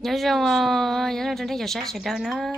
nhớ ờ, nhớ rằng trong đây giờ sáng sẽ đâu nữa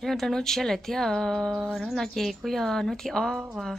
nhớ trong nó chia lại thì nó nói gì cũng giờ nó thì ó. Và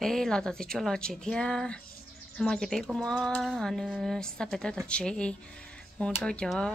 bé là tao thì cho là chỉ thì mà chỉ bé cũng mò nữa sắp tới tao chỉ muốn tôi cho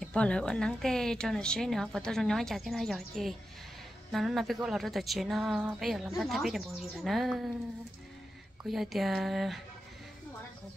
để bỏ lỡ ăn nắng cái cho nó sẽ nữa. Và tôi cho nói chả thế nào giỏi gì nó nó nói bé cũng là tôi tao chỉ nó bây giờ làm bắt thay bé để buồn gì nữa cũng giờ thì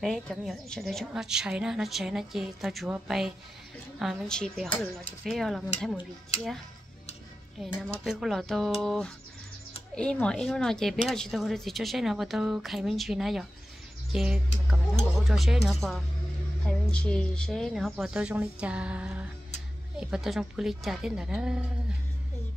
bé chậm nhớ sẽ để chúng nó cháy nó nó cháy nó chỉ tao chúa bay. À mình chỉ để họ là cái bé là mình thấy mùi vị chứ để nó mà bé của là tôi ý mọi ý nó nói chị bé chỉ tôi chỉ cho xe nó và tôi khai mình chỉ nãy giờ. Chị cầm nó bỏ cho xe nó và khai mình chỉ xe nó và tôi trong lịch trà và tôi trong lịch trà thế nào đó.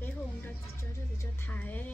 Bé hùng cho cho cho cho thái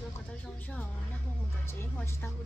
cho có tao trong sở nó không hùng có chế hoặc tao hỗ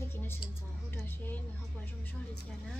thế kia nó sinh sản hỗ trợ xe nó học vào trong sở đi chơi nó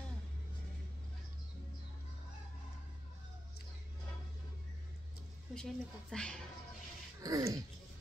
hỗ trợ nó có dài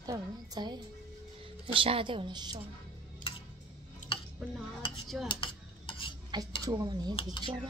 tôi nó cháy nó xa tôi nó xong bên nó chưa ai chua mà này thì chua đó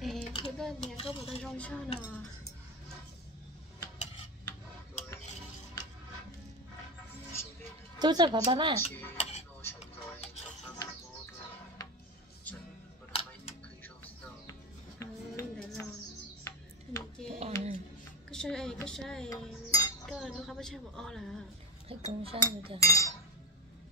ê thế đó nhà có một cái trong sở nào tôi sẽ vào ba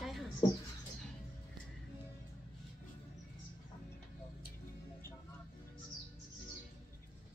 trái sợi hả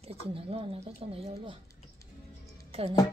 để chỉ nói lo nó có trong này vô luôn cờ này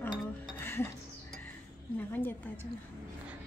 nào nhà con dịch tại cho nó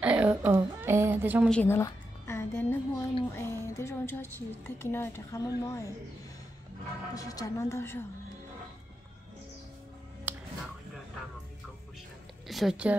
ờ ờ ờ thế để trong mình chỉ nó là à đến nước mua nó ê thế trong cho chị thấy kia nó chả không mua thì chị chả non đâu rồi cho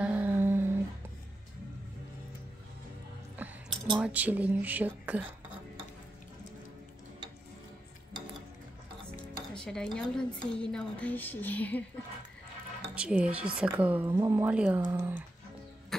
mò chỉ lên như cơ. Sẽ đẩy nhau lên gì nào thấy gì chị. Chỉ sợ cơ mò mò liều.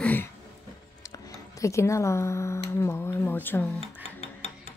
Thì kia nó là mò mò chừng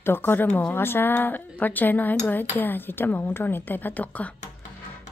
tổ co đó mò ở xa có trái nó ấy đuổi kia chỉ cho mò trong này tay bắt tổ co.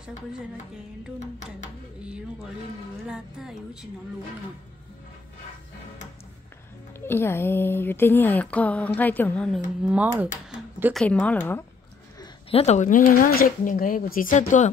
Sao cũng sẽ nó chạy run chẳng ý nó gọi lên nữa là ta chỉ nó luôn rồi ý tên như này có ngay tiểu nó nữa mò được đứa khi mò nữa nhớ tổ nhớ nhớ nhớ sẽ những cái của chị rất tôi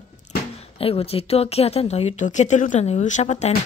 ai của chị tôi kia thân đó tôi kia tới lúc này sắp bắt tay này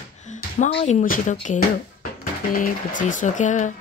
mò gì mua chị tôi kể được. Thì của chị số kia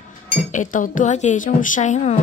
ai tàu tôi gì trong say hả?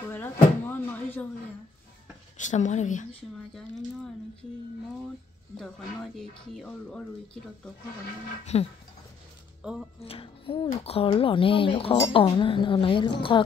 Tôi mới sao mò được vậy nó sẽ nói nó nó khỏi gì khi ô ô rồi khi đợt tổ khó còn nói ô nó khó lỏ nè nó khó ỏ nè nó nói nó khó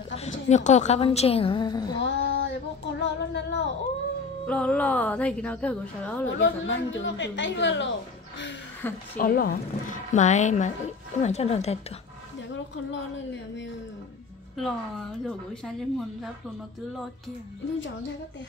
nó khó cá bánh chè nữa wow để bố con lo lên lên lo lo lo đây cái nào cái của sao đó rồi giờ phải mang chừng chừng ỏ lỏ mà mà mà cho lần tay tôi giờ có con lo lên nè mẹ lo rồi buổi sáng đến môn giáp rồi nó cứ lo kia nó chọn ra cái tiền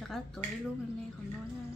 chắc tối lúc bên đây còn nói nha.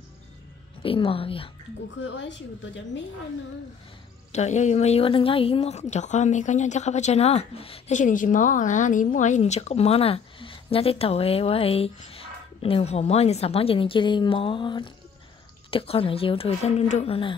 Bị mò vậy của khơi ơi chịu tôi chẳng biết nữa. Trời ơi mà yêu đừng nhớ gì mất cho con mấy cái nhớ cho các bạn chơi nó. Thế thì chỉ mò là ní mua gì chỉ có mò nè. Nhớ tới tàu ấy vậy nếu họ mò như sao mò chỉ nên chỉ đi mò. Tiếc con ở nhiều rồi tên đun nữa nè.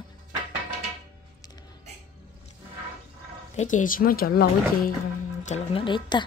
Thế chị chỉ mới chọn lâu chị chọn lâu nhớ đấy ta.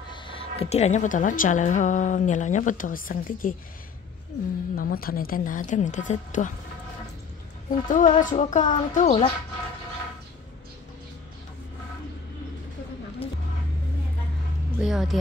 Cái tí là nhớ vào tàu nó trả lời ho nhiều là nhớ vào tàu sang thế chị mà một thằng này tên nào thế mình thấy rất tua nhưng tu à chúa con tu là bây giờ thì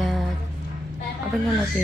ở bên nhau là thì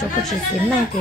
chỗ chỉ xín này thì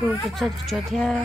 cô cho cho cho theo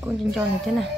con chân cho này thế này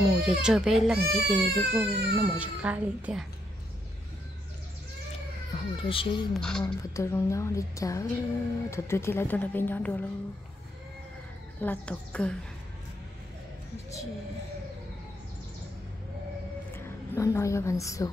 mù thì chơi bé lần thế gì thì cô nó mở cho khai thế à hồi đó xí nữa và tôi rong nhỏ đi chở thật tôi thì lại tôi là bên nhỏ đồ luôn. Là tộc cơ. Nó nói cho bạn sụp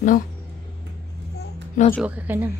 no no chỗ cái cái này.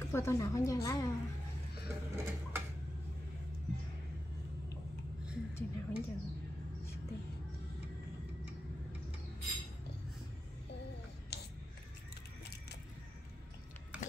Cái bát tao nào không cho lái à?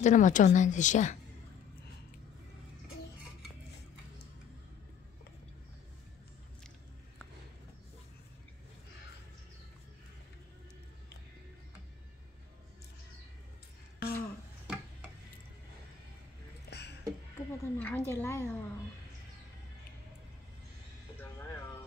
Cái nó mà tròn này thì sao cái tao nào không dừng lái à giờ lấy ờ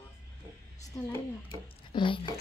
tao lấy rồi lấy này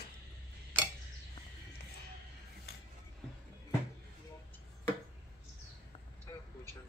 thế phụ chân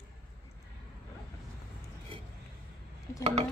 cho nó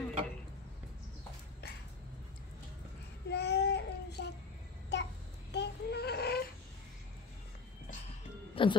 tần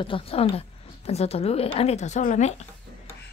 số tao lúc ăn để tao là mẹ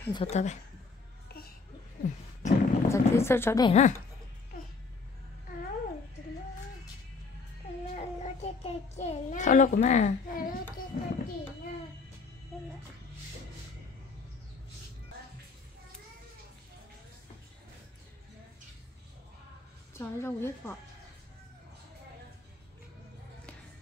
tần số tao cứ sao cho để nè sao lo của mà nó rong huyết vợ.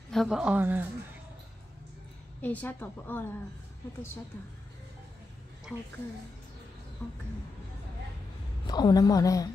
Nó bảo on sát tao vợ là sát tao sát tao ok ok ồ nó mỏ này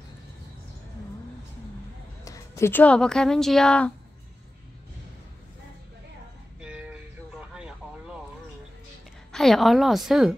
thì cho bà khai bên gì à ê không có hay là on lo hay là on lo sư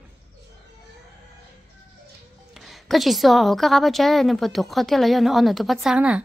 cái chỉ số các các bạn chơi nó bắt đầu có tiền là do nó on nó tụi bắt sáng nè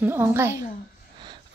nó on cái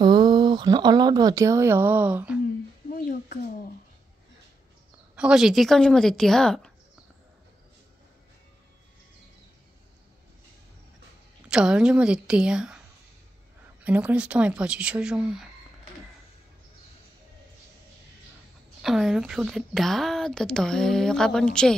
ừ nó on lo đồ tiêu ừ mua vô cờ. Họ có chỉ tí con chứ mà thì tí hả? Trời chứ mà thì tí à mày nó có nên mày bỏ chỉ cho chung à nó phiêu đá đá. tới tới các bạn trẻ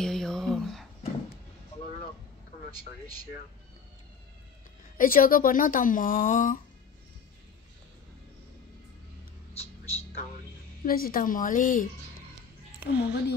cái xe ê cho cái bọn nó tao mò lấy gì tao mò đi. Mò có đi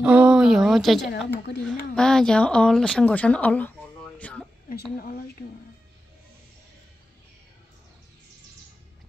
nào? ba giờ o là sang gọi sang o lo được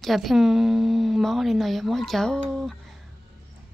giờ phiên mó đi này mó cháu.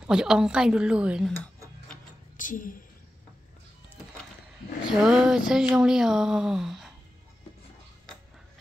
Ở chỗ on cây đu lùi nè chị. Trời thế trong đi à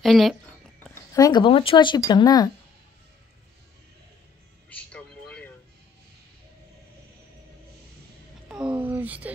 ấy nè mấy cái bông chua chip lắm nè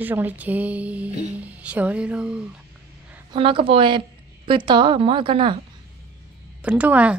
trong đi chị sợ đi đâu. Mà nó có bôi bự to mỗi cái nào. Bẩn trung à?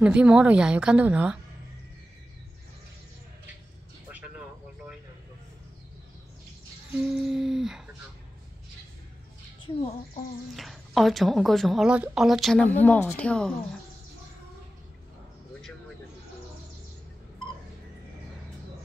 Nè phía mó đâu dài có căn đâu nữa. Có sao nó on lo ya Ừm. chứ mò ờ ở chỗ có chỗ ở lo ở lo chăn nằm mò theo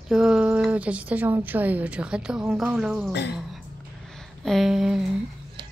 chứ giờ chỉ thấy trong trời ở chỗ khách tôi không có đâu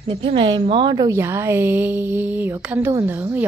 nè phía này mó đâu dài ở căn đâu nữa rồi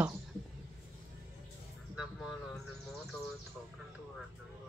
nam mô lo nam mô tô thọ căn tu hạt nam mô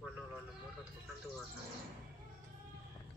mô lo lo nam mô tô thọ căn tu hạt giờ ở căn đâu này phiên mó hỏi ít ta mó đời thế thôi cho nó yêu bữa có chuyện mó hằng thế rồi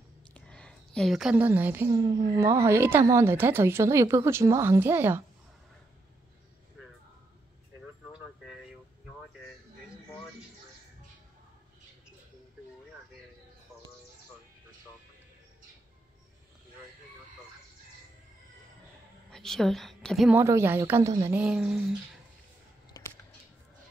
ừ thì nó mô thì rồi dài căn nữa nè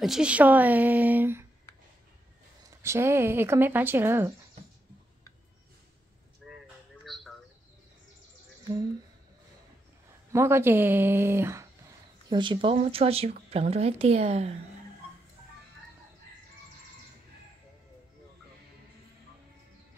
ở chứ sao em sẽ có mấy bác chị rồi nè nè nhân mó có gì rồi chỉ bố muốn cho chị bằng rồi hết tia.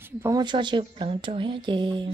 Chị bố muốn cho chị bằng rồi hết chị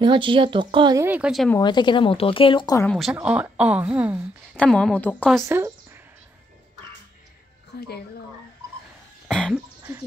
nếu chỉ cho tổ co thế này có chơi mồi ta kia ta một tổ kia lúc còn là một sẵn ọ ọ hừ. ta mồi một tổ co sứ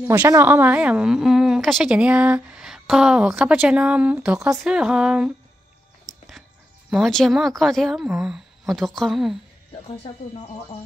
một nó ở mà ấy các sẽ chỉ nha có các bác chơi nó tổ có xứ họ mà chơi mà có thế mà mà tổ con Đợi con sao tụi nó ó ó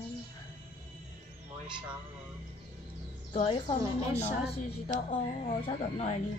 cái không nên nên nó chỉ chỉ tao ô ô sao tao nói đi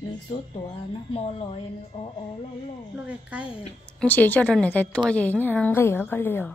mình suốt tuổi nó mò lòi nó ô ô lô lô. Nó cái cái chỉ cho đồ này tại tua gì nha cái gì có liều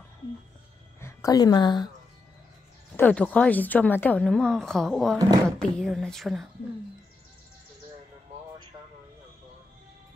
có liều mà tôi tụi có gì cho mà tôi nó mà khó quá khó tí rồi này cho nào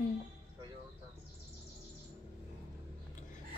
ừ.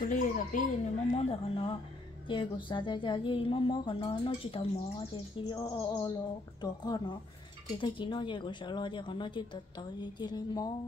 Cứ đi là biết nó mò mò được nó chị cũng sao cho cho chị mò mò của nó nó chỉ tao chị chỉ ô ô ô lô tuổi con nó. Chị thấy chị nó chị cũng sợ lo chị còn nó chỉ tao tao chị chỉ đi mò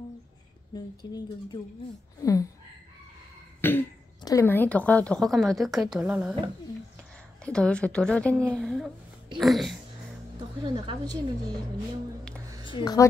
nên chỉ đi dùng dùng ừ. Cái liều mà đi tụi có tụi có cái mà tôi cây tụi lo lỡ thì tụi rồi tụi đâu thế nhỉ? Tôi không được các cái chuyện gì với nhau một cái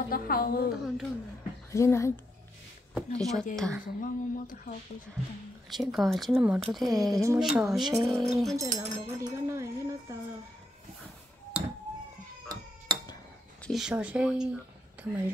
cái tao hao tao hơn trơn chứ nó nó Thì mò cho chị ta. cũng mò mò tao hao cái gì chứ có chứ nó mở đâu thế thế mua sò xe con chơi là một cái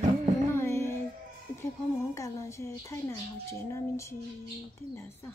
đó nói thế có muốn cả là thay nào học chuyện nó mình chỉ thế nào sao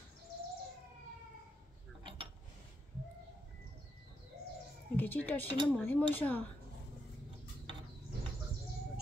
cái chỉ cho xin nó mở thêm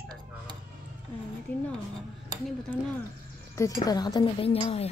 chạy nào à mấy tiếng nọ nên bắt đầu nọ tôi thấy tao đó tao nó bé nhỏ vậy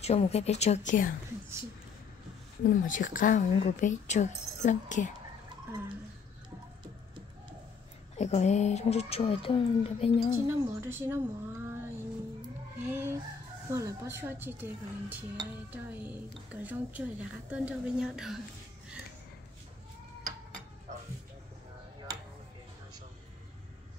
cho một cái bé chơi kia nhưng mà chưa cao những cái bé lắm kia à. Hay gọi trong chơi chơi tôi nó bé nhỏ. Chỉ nó mở đó chỉ nó mở thế vừa là bắt cho chị để cái mình chia cho cái trong chơi các tên cho bên nhau rồi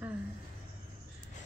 à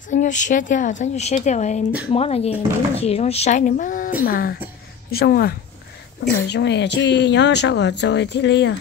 sao nhớ xe theo à sao nhớ xe theo ấy, món là gì nếu gì trong sai nữa mà. Mà trong à mà trong này chỉ nhớ sao gọi rồi thì li à.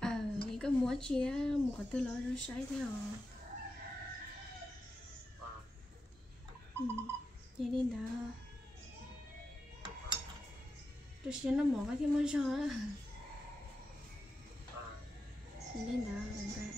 À cái múa chia múa từ đó rồi sai theo. Ừ vậy nên đó tôi xin nó mở cái thêm món sò á nên đó bạn bạn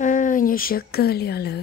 ơ như xe cơ liền lỡ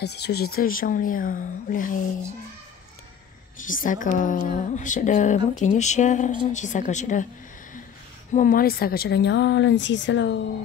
ta chỉ cho chị tới trong liền liền hay chị sao có sẽ đỡ mất kiểu như xe. Chị sao có sẽ đỡ mua món thì sao có sẽ đỡ nhỏ lên xí xí lô.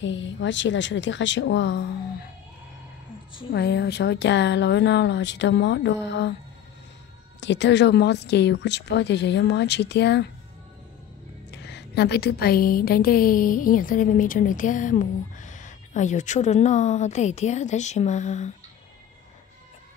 Thì quá chỉ là sự thiết khách sẽ wow vậy ờ, cho cha lỗi nó là chỉ tôi mót đua chỉ tới rồi mót gì cũng chỉ bao thì chỉ mót chị tiết. Nằm cái thứ bảy đến đây, ý nhận tới đây bên mình cho nửa tiết, mù ở chỗ chỗ đó nó để tiết đấy chỉ mà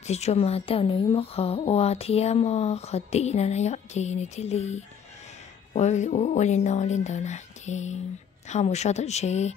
thì cho mà tao nếu mà khó oa thì mà khó tị là nó dọn thì nửa tiết li ôi ôi lên nó lên đó nè thì họ một số tự chế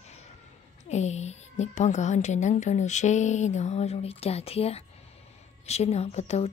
nít bằng cả hơn trên nắng cho nửa xe nó trong đi trả thiệt xe nó bắt đầu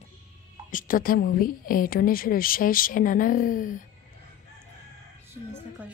tôi thấy một vị cho nên sẽ được xe xe nó. Nó có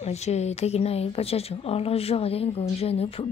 ở chơi thế cái này bắt cha chúng o lo do thế còn chơi nữa phụ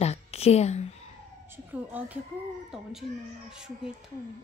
đặc kia. Chị cứ ở kia cứ tổn trên nó su cái thông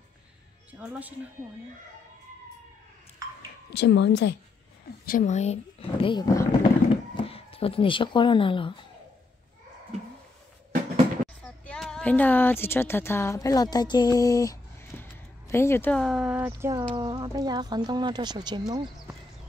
Chị ở lo cho nó ngồi nha. Chơi món gì chơi món để dục học rồi cho tôi sẽ có lo nào rồi bên đó thì cho thà thà bên lo ta chơi bên giờ tôi cho bây giờ còn tông nó cho sổ chơi mông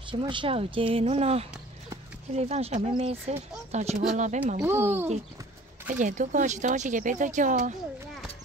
chỉ muốn sợ chơi nó nó thì lấy vang sợ mê mê xí tao chỉ hoa lo bên mỏng người gì bây giờ tôi có chỉ tôi chỉ để bé tôi cho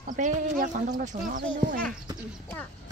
ở bé giờ còn tông nó sổ nó bên นู้ nè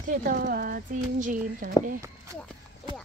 thế tôi xin gì cho nó đi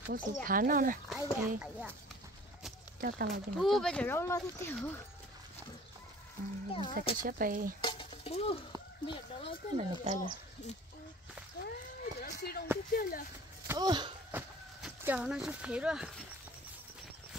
có sự thán nó nè Ê, cho tao mà Ủa bây giờ đâu lo thế tiểu. Sẽ cái xếp bay. Này. người ta là Chờ nó chụp thế rồi.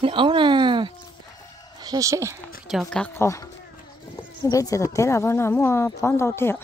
Nấu nè. Sẽ sẽ. Cho cá kho. Bây giờ tết là bao nào mua bón đâu thế ạ?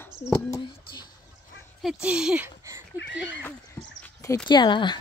Thế chị thế chia là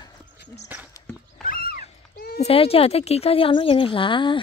sẽ chờ tới kỳ cá theo nó vậy này là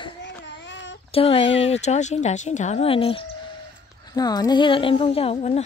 cho chó xin đã xin thảo rồi nè. Nó nó thì em không chào vẫn nè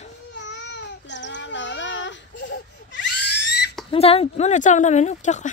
không sao muốn là trong đâu mấy lúc chắc à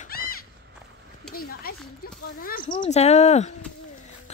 không sao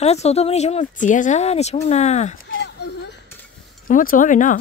cái đó số tôi mới đi chúng nó dìa ra để chúng nè. Không có số về nó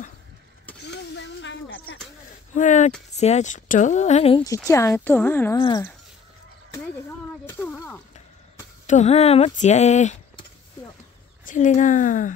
Ôi, dìa trở hay những chỉ chả tôi hả nó tôi ha mất dìa e. Thế lên à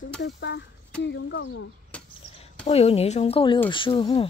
chúng tôi ba đúng không à ôi ôi nhớ trong câu liều sư hả?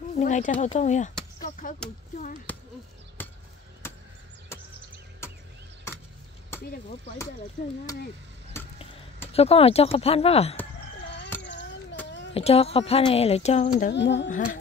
Nên ngày cha hậu tông à. Có khởi của cho bây giờ của bởi giờ là chơi ngay cho con là cho con phan quá à? Phải cho con phan này là cho đỡ mua hả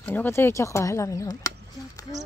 Mày nó có thể cho khỏi hay là mình không? Cho cơ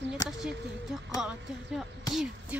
như ta sẽ thì cho cọ cho cho cho.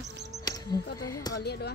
Có tôi cho họ liệt đó.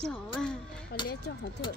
Cho à. Họ liệt cho họ thử.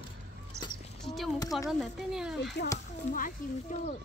Chỉ cho một phò đó nữa thế để cho. Má chỉ một chút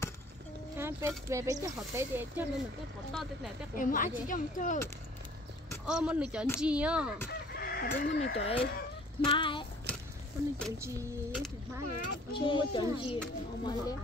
à bé bé bé cho họ bé để cho nên là cái phò to thế này cái em má chỉ cho một chút ô mà người chọn gì á? À bên mình chọn mai. Mình chọn gì mai. Chưa chọn gì mà liệt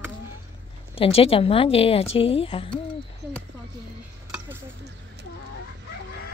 Chẳng chết chẳng má gì à chứ à?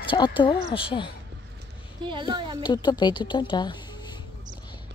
Cho tố à xe. Thì là Tôi tôi bị tôi tôi trả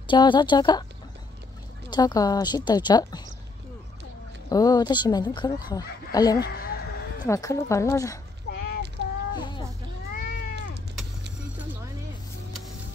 Cho nó cho có. Cho có sĩ tử trợ. Ồ, thế thì mày cũng khá lúc khỏi Ở liền mà Thế mà khá lúc khỏi lo ra.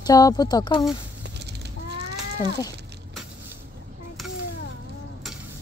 Cho nói bố tỏ con. Thành thế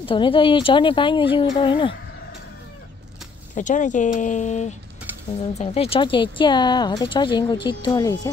Tụi này tôi cho này bao nhiêu dư tôi nè Phải cho này chị Chẳng thấy cho chị chưa, Họ thấy cho chị ngồi chị thua liền thế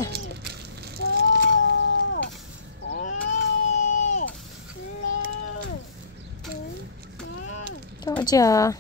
thôi chưa?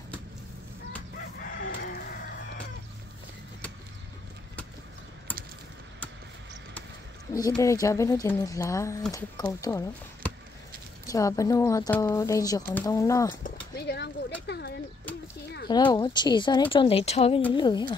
Chị đây cho bên nó thì là thật cầu lắm cho bên họ tao đây chỉ còn đông nó giờ đấy hỏi nó chỉ sao đấy trôn đấy cho bên nó lười à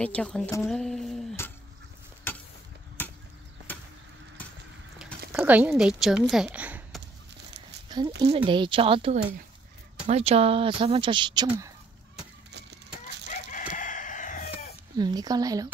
phải cho còn đông đấy. Có cái những để chớm thế cái những để cho tôi. Mới cho sao mà cho chung ừ đi con lại luôn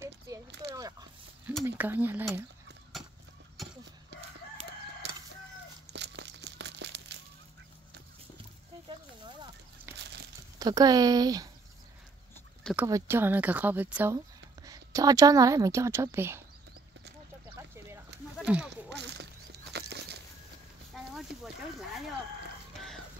cái tiền tôi đâu mình có nhà lại đó. tôi có tôi có phải cho nó cả kho phải xấu cho cho nó đấy mà cho cho về. Ờ,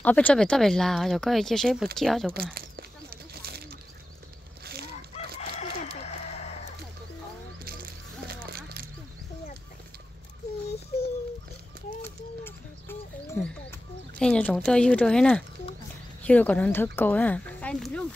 Ở bên cho về tao về là rồi có chia sẻ một chiếc rồi cơ. Ừ. Thế nhà chúng tôi yêu rồi hết nè? Chưa còn hơn thức cô à? Cái gì luôn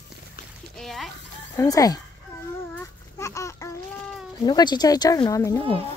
không phải nó có chỉ chơi chót nó, mày nó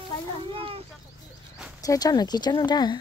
chơi chót nó kia chót nó ra.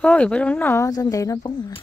Ôi bữa đó nó, dân đấy nó bông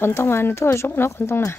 còn tông mà nó tôi xuống nó, còn tông nè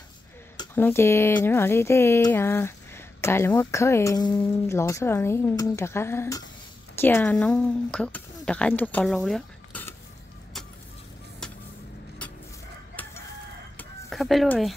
nó chè nhưng mà đi thế à cái là mất khơi, lò số là ní đặt á chia nó khơi đặt á tôi còn lâu đấy khắp bé luôn rồi.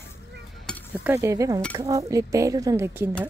Được cái gì với một cái li bé luôn trong thời kinh đó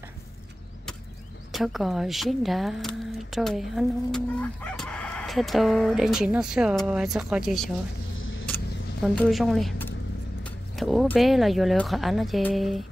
cho có xin đã rồi anh thế tôi đến chỉ nó sợ hay sao có gì sợ còn tôi trong đi thủ bé là vừa lựa khỏi anh nó chơi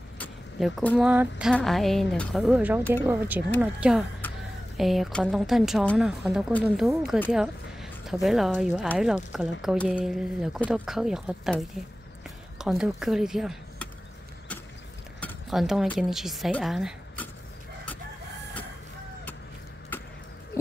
nếu cũng mà thả ai để khỏi ưa rau tiếc, ưa chỉ muốn nó cho. Ê còn tông thân tròn nè còn tông con tuân thú cơ theo thầu bé là vừa ái là còn là câu gì, là cũng tôi khơi và khó tự thì còn tôi cơ đi theo còn tông này chuyện chỉ xảy á nè.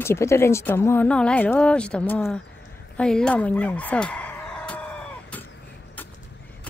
Chỉ biết tôi lên chỉ tò mò nó lại đó, chỉ tò mò nó đi lo mà nhổng sợ.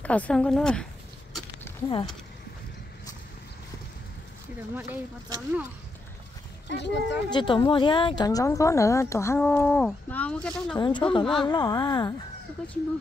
Cào sang con nữa à? Đây có chỉ tò mò thế chọn chọn chỗ nữa tổ hang ô. Chọn chỗ tổ lo lo à có à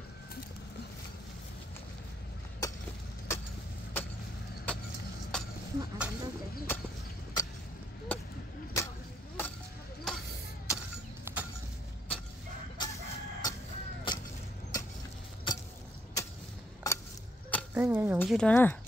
đấy nhận dùng chưa đó nè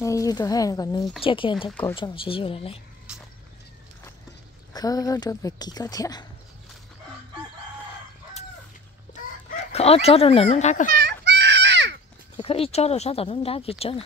ngay chưa còn nơi còn นึง chia kia thật cổ cho chỉ chịu lại lấy khó cho bị kỳ có thiện khó cho đâu nè nó đá cơ thì khó ít cho đâu sao tao nó đá kỳ cho nè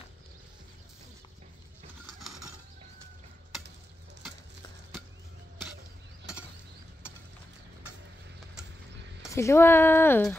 Chị Lua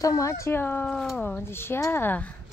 Tôi mới chưa Chị xá Chứ sao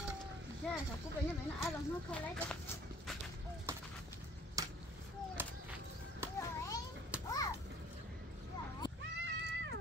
cũng nó ai lấy được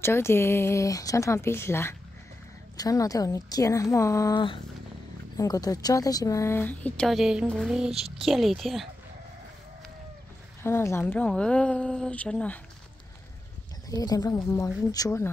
chơi thì chẳng tham biết là chẳng nó theo những kia nè mà đừng có tôi cho thế chứ mà, ít cho thì cũng đi chia lì thế à. cho nó làm rong ơ cho nó thấy đem rong một mòn trên chúa nè.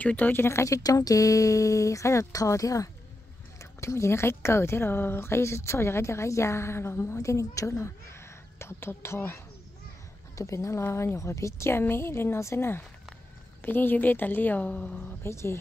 Chú tối cho nó cái chút chống chị cái là thò thế à thế mà nó cái cờ thế rồi cái so cho cái cho cái da, rồi mó thế nên trước nó. Thò thò thò tụi bên nó là nhiều hồi biết chia mấy lên nó sẽ nè bây giờ chú đây tali liều ờ, bây gì?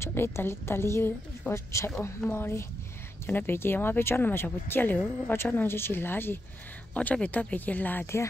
Chỗ đây tali tali có chạy ôm mò đi. Cho nó bị gì mà biết cho nó mà sao bị chia liều ở cho nó chỉ chỉ lá gì. Ở cho bị tôi bị gì là thế à.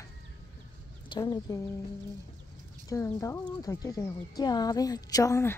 cho nó thì cho nó đó, thôi chứ thì hồi chia bên cho nè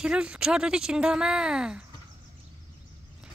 khi lúc cho đó thì chín thôi mà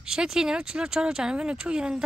sẽ khi nó chỉ lúc cho nó chẳng biết nó chui lên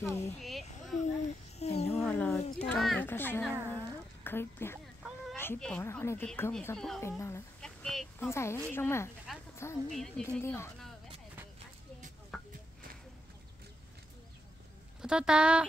thôi Cái Mình là trong cái cái xe khơi bia ship bỏ là hôm nay tôi cơm ra bút tiền nào nữa anh giải đấy đúng mà sao anh đi đi à bắt tao tao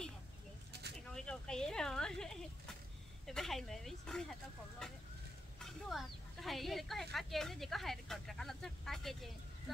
nói đâu cái đó cái hay mẹ biết có hay tao còn lo đấy đúng à có hay có hay cá kê nữa gì có hay còn cả lần chắc cá kê gì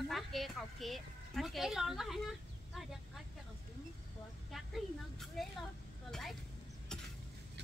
cá kê cầu kê một kê lon có hay ha có hay cá kê cầu kê cá tí nó lấy lo rồi lấy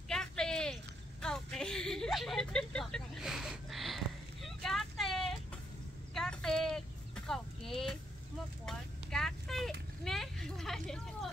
cá đi cầu kê cá tê cá tê cầu kê một quả cá tê nè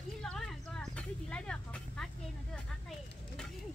ý lo hả con à tôi chỉ lấy được có cá kê nó được cá tê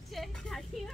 chế trả thiếu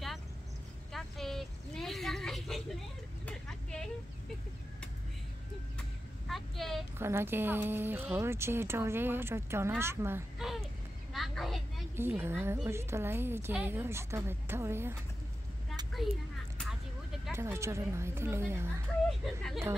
cá cá tê nè cá tê nè cá kê cá kê còn nói chê khổ chê trâu chê cho cho nó xem mà ý người ôi tôi lấy chê đó tôi phải thâu à cá chắc là cho tôi nói thế này à tôi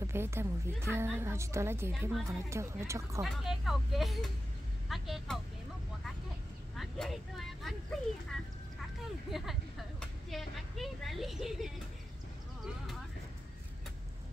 tôi bé thêm một vị chứ chỉ tôi lấy gì thế mà còn cho không cho khổ cá kê cầu kê cá kê cầu kê một quả cá kê cá kê tôi ăn ăn tí hả cá kê chê cá kê ra đi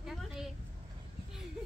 cá kê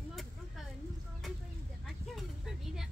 nó không tới nó không tới cá kê nó đi đấy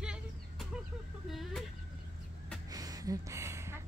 chê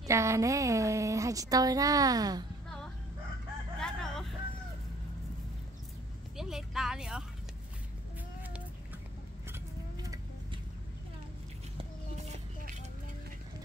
cha nè hai chị tôi đó. Biết lấy ta đi không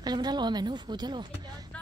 cái chúng ta lôi mày nuôi phụ thế luôn.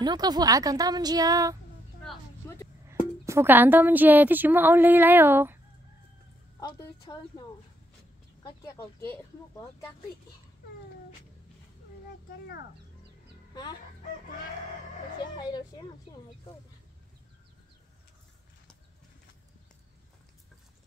Nuôi có phụ ai cần tao mình chia phụ cả anh tao mình chia thì chúng mà ông lấy lấy rồi Ô tôi chơi nó Có kia có kia Một có cắt đi Hả? Tôi sẽ hay đâu xíu Xíu hay cô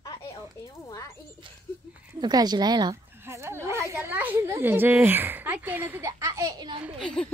À ê ồ ê ồ nó cái gì lấy lắm Nó hay chả lấy Nó giờ gì À kia nó tôi đã à nó đi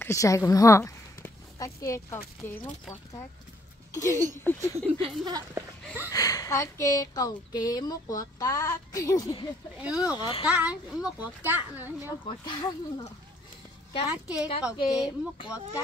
cái trái cũng họ cá kê cầu kế mốc quả trái cá kê cầu kế mốc quả cá mất quả cá mốc quả cá nữa mất quả cá nữa cá kê cầu kế mất quả cá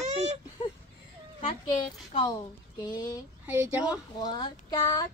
cá kê cầu kế hay chẳng mất quả cá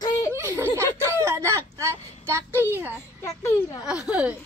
kê. Cá kê là đặt cá cá kê hả? Cá kê là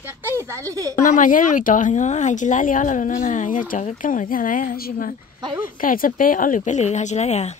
cá kê tại liền nó mà nhớ lùi trò nó hay chỉ lấy lió là nó nè nhớ trò cái căng lại thế này hả chứ mà. Cái này bé ở lùi bé lùi hay chỉ lấy à.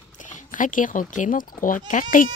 Cái kia họ kiếm một quả cá kị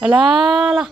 là là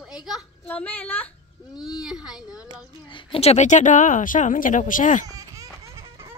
lo mẹ lo nhi hai nữa lo kia anh chờ bé chết đó sao? Mấy chờ đâu của sao?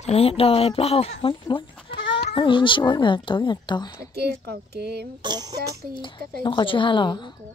Chờ nó nhặt đò em lo muốn muốn muốn nhìn số nhờ tối nhờ tối kia của kia kia Nó còn chưa hai lò. của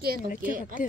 kia kia kia.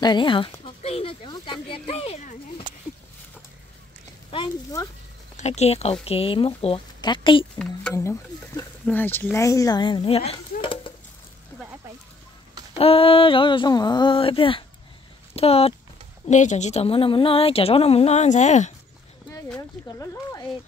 Đây đấy hả? Kia có kia kia cái kia cầu kế một quả cá kị mình nó nó hay chỉ lấy lời này mình nói vậy. Ơ rồi rồi xong rồi bây giờ cho đây chẳng chỉ tao muốn nó muốn nó đấy chả rõ nó muốn nó lót ấy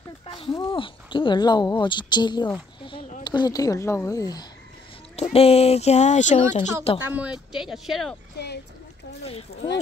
tôi ở lâu rồi chị chơi liều tôi tôi ở lâu ấy tôi đây kia chơi chẳng chỉ tao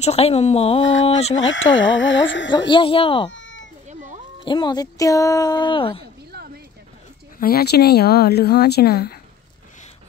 cho rồi cái mà mò cho mà cái chơi rồi và rồi rồi ya ya em mò. Thế tiêu mà ya chị này giờ lừa hoa chị nè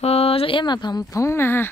ờ rồi em mà phẳng phẳng nè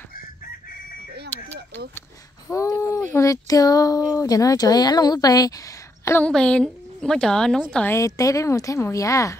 không thế tiêu giờ nó trời anh long về. Anh long về. Mới chờ nóng tỏi té với một thế một giá à?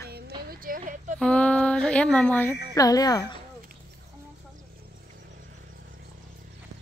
ờ rồi em mà mò lời liền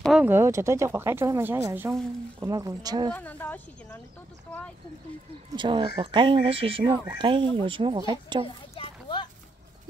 ô gỡ chờ tới cho quả cái chơi mà sao giờ xong. Của mà còn chơi cho quả cái nó chỉ chỉ mua quả cái, rồi chỉ mua quả cái chơi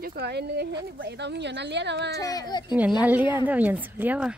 chứ còn anh người hết vậy tao nhiều nó liếc đâu nó nhìn sự liếc à?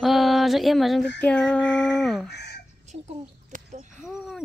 Ờ rồi em mà trong cái tiêu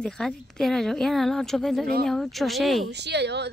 thì khá thì tiêu là rồi em là lo cho bên tôi đến nhau cho xe. Rồi rồi.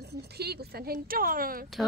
Hả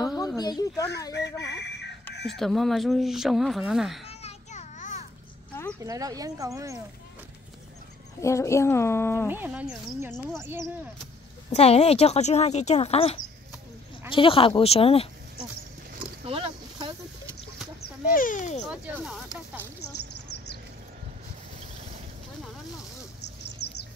tụi mà. Mà trong trong hoa của nó nè thì nói đâu yên cầu em rồi em à? Mấy nó nhiều nhiều nó gọi yên ha. Giải cái này cho có chú hai chị cho là cái này cho cho khả của số này. Không là thấy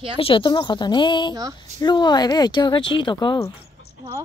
cái chỗ tôi nó khó tao nè hả lúa em bây giờ cho cái chi tao cơ. Hả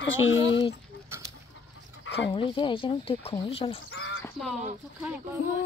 cái gì? Khổng đi thế này nó tuyệt khổng đi cho là.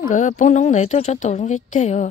Cái bông nông đấy tôi cho tổ trong cái thế rồi.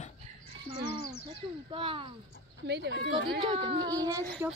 Chơi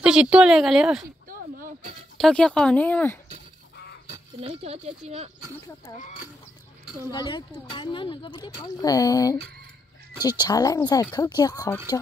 tôi chỉ tua lên cái mà cho kia còn nữa mà. Thì chơi chơi mất còn cái có chị trả lại em giải khớp kia khó cho.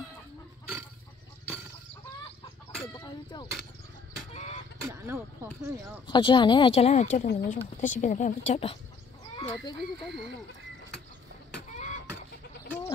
Khó cho cho lại là cho được nữa rồi. Thế chị bây giờ em phải chết rồi.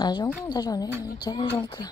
À giống ta rồi nè cho giống kìa.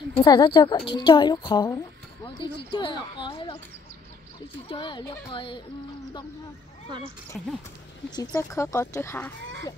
Mình xài ra cho chơi lúc khó. chơi chỉ chơi là liếc coi đông ha coi đâu cái chỉ sẽ khớ có chơi ha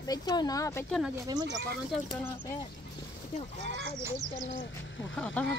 bé chơi nó bé chơi nó thì bé mới cho con nó chơi cho nó bé. Chơi học quá thì bé chơi nó ở tao nó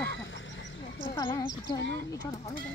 Không phải là chị chơi nó đi cho nó luôn đấy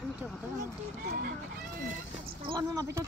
Con cho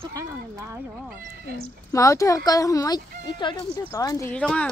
cho cái rồi mà chơi coi không mấy ít chơi trong chơi anh gì đâu à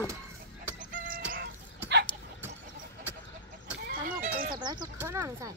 Cái nào của con phải cho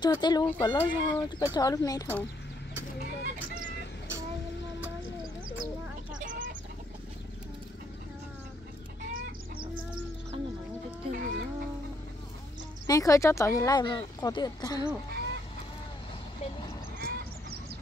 cho tới luôn có lo cho có cho lúc mẹ thôi đó mẹ khơi cho tỏi lại mà có tiền ta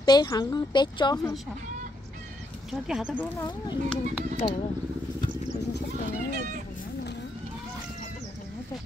bé hắn bé cho cho cái hạt đố nó tờ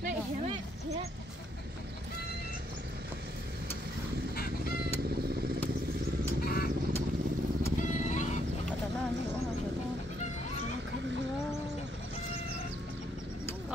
mẹ mẹ mẹ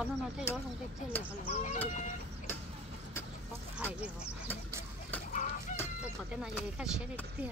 nó nói thế đó không thế thế nó có phải gì không tôi có tên là gì cái xe đi tiền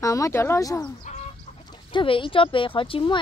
à mà cho lo sao? Cho về cho về họ chỉ mua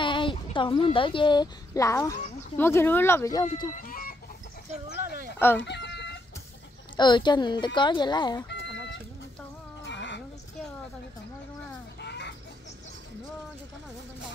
tao muốn tới về lão mà cái lúa lo về cho. Cho ờ ờ cho nên có vậy là nó chỉ nó to à nó nó kia tao đi tao mua luôn à nó cho cái nào cũng bên đó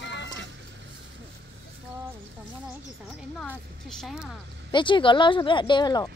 ờ tao mua này chỉ sợ đến nó chỉ sáng à bé chỉ có lo sao bé đeo lọ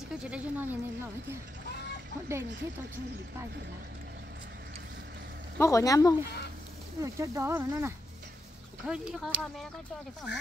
chỉ có chỉ để cho nó nhìn nhìn nó kia nó đây là cái tao chơi bị bay rồi mà có nhắm không? Rồi cho đó rồi nó nè. Khơi đi khơi khơi mẹ cho thì không không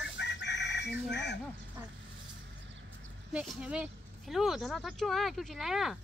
hello tao nó tao chua à chú chỉ lấy à?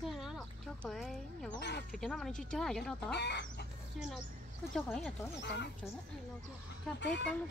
Nó lọ cho khỏi nhiều bóng cho cho nó mà nó chưa chơi cho nó tỏ. Nó cho khỏi nhà tối nhà tối nó chơi bé con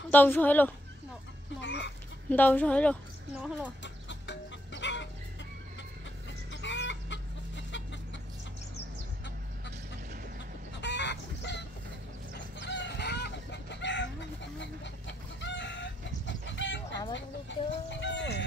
nó đâu rồi nó đâu rồi. Nó luôn à mà đi chơi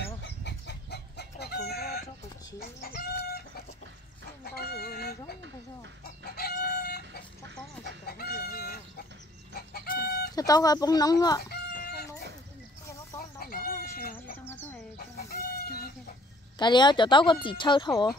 nó cho cũng có cho cũng chỉ không đâu rồi nó giống bây giờ chắc có là sẽ có nhiều nhiều cho tao cái bông nóng ngọ cái leo chỗ tao có chỉ chơi thôi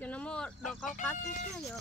cho nó mua đồ câu cá chút xíu được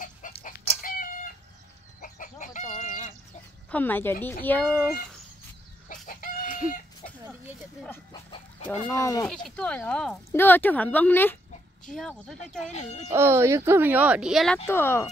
không, mà giờ đi yêu. Cho nó mà. Đưa cho phản bông nè. Ờ yêu cơ mà nhỏ đi yêu lắm to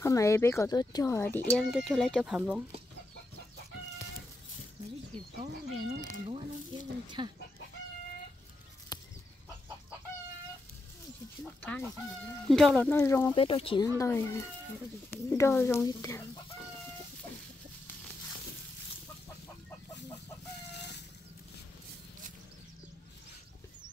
không mà bé có tôi cho đi yêu, tôi cho lấy cho phản bông rau là nó rong bé đâu chỉ nó đâu rau rong như thế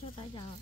cho tới giờ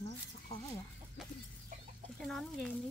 nó có vậy? Cho nó về đi.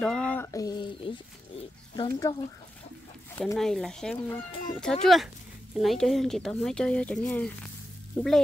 Đó đón rau chỗ này là xem ờ, sao chưa? Chỗ này cho chị tao mới cho cho này ble.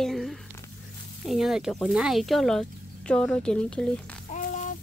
Em nhớ là chỗ của nhà ấy cho là cho đôi chị nên chơi, đi.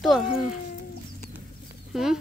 Tua hả? Hả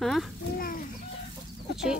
hả? Chị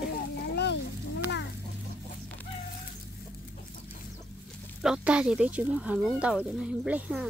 đó ta thì tôi chỉ muốn phải tàu cho nên lấy ha.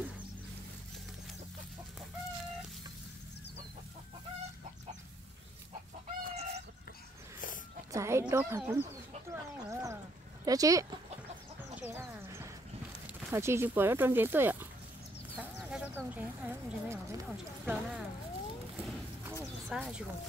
Trái đó phải không? Cho chị. Hả chị chụp bỏ trong chế tôi ạ. Hãy subscribe cho kênh Ghiền Mì Gõ Để không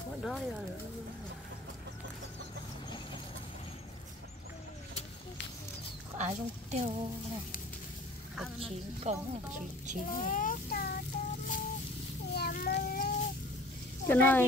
bỏ lỡ những video hấp dẫn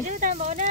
đứa ta bỏ đó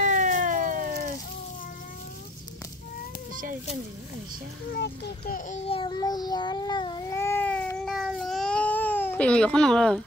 xe đi chân gì nữa xe bị mình không nào rồi?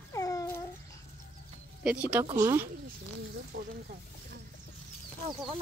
Để chị tao cũng Đâu có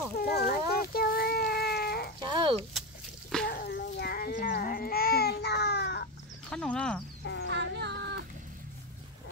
nổi đâu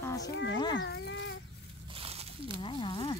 ta xuống nữa để lại hả?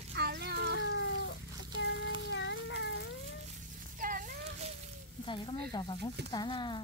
Giờ chỉ có mấy giờ vào cũng tán à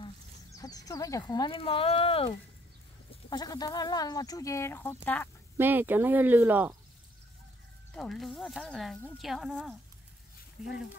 thật chú bây giờ không mấy mơ. Mà sao cái đó là mà chú về nó không tạ mẹ cho nó lư lọ. Trời lứa đó là cũng chéo nữa.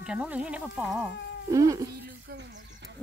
Cho nó lứa như này mà bỏ. Ừ.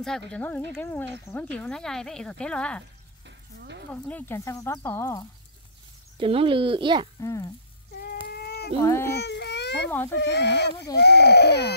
Sai của cho nó luôn cái mua của con tiểu nó dài vậy rồi thế rồi à không đi chọn sao bắp bỏ. Cho nó lư ý à? Ừ. Rồi có mò tôi chơi nó nó chơi tôi được kia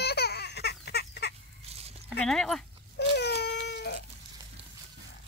phải nói quá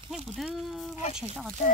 nhưng của tôi nó chơi cho tôi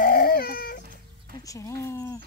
cái chơi này.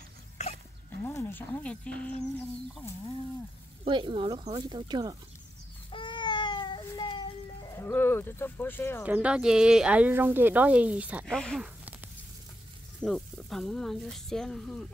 Nó là nó chọn nó cái gì không có vậy mà nó khó chỉ tao cho rồi. Ừ tôi tôi bố xe trận đó gì? Ai rong gì? Đó gì? Sạch đó ha nụ phẩm mà cho xe nó ha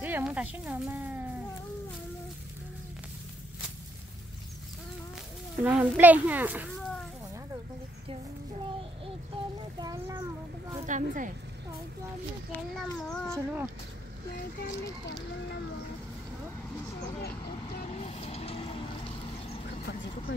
cái giờ muốn ta xin nữa mà. Nó làm lên ha. Tôi tắm rồi xin luôn không còn gì có coi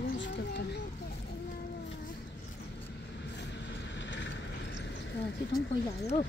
rồi cái thúng coi dài luôn.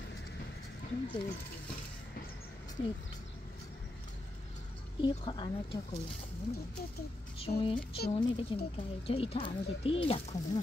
Thúng gì đi. Ít khỏa nó cho cổ là khủng nữa. Xong xong này cái chân cây cho ít thả nó thì tí giặt khủng mà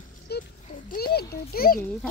cái gì thả?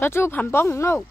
Cho chú phẩm bóng đâu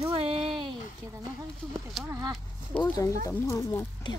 nuôi kia ta nó thấy chú biết cái đó là ha. Bố chọn gì tổng hoa một tiền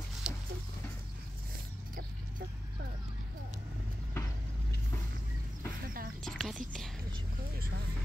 chỉ cái thích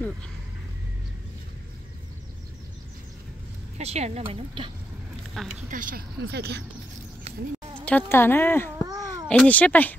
tiền cái chuyện đâu mày nấu cho. À chúng ta sẽ không phải kia cho ta nó em đi xếp bay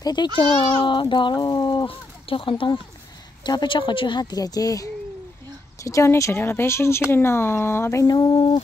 thế tôi cho đò lo cho con tông. Cho bé cho con chưa hát tiệt chứ chứ cho nên sẽ là bé xin xin lên nó bé nu.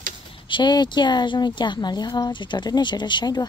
Sẽ chia trong này chả mà li ho cho cho đến này sẽ được sáng đua.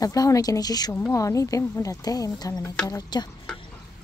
Đập lâu này cho nên chỉ xuống mò ní bé muốn đặt té em thằng này cho nó cho.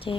Thì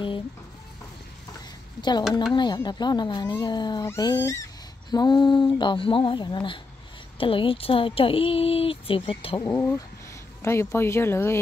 cho là nóng này à, đập lót nào mà nãy này bé mong đòn mong mỏi rồi nè. Cho lưỡi cho cho ít gì vật thủ. Rồi giờ bao giờ lưỡi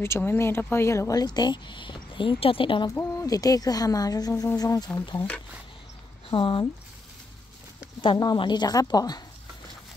giờ chồng mấy mẹ đó bao giờ lưỡi quá lịch tế thì cho tết đó nó vô, thì tết cứ ham mà rong rong rong rong rong thòng họ ờ, tao nó mà đi ra cắp bọ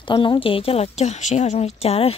tao nóng chị cho là cho xí ở trong trà đây.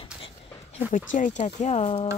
Hay buổi chiều đi trà thế à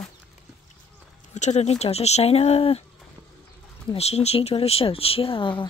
cho tôi đi trà cho sáng nữa mà xin xin cho nó sợ chứ à